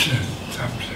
Dobrze, dobrze,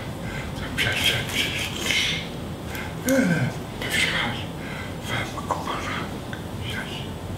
dobrze, dobrze. To wsiadł wam kumora.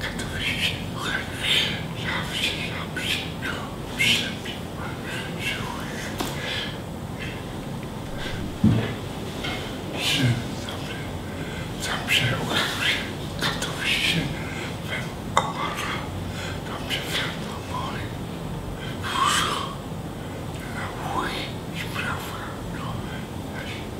Katowice, Zawsze, zawsze, dobrze, miło, żyły.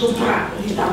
do pracy tam.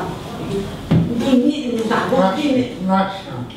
Do, nie, na godziny.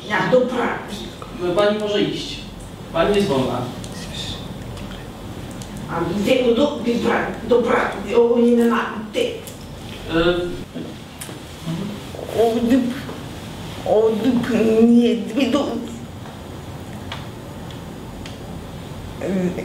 Ja do pracy. Pani może iść. Pani jest wolna. A do tego do, do pracy, o nie na te. Odp, odp, nie, do...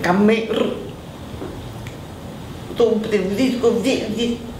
Kamer. To wszystko, wszystko.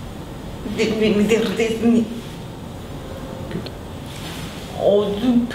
99 odstup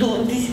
ljudi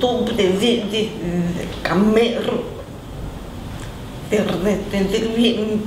dobre vede kamero, ter de televizijo.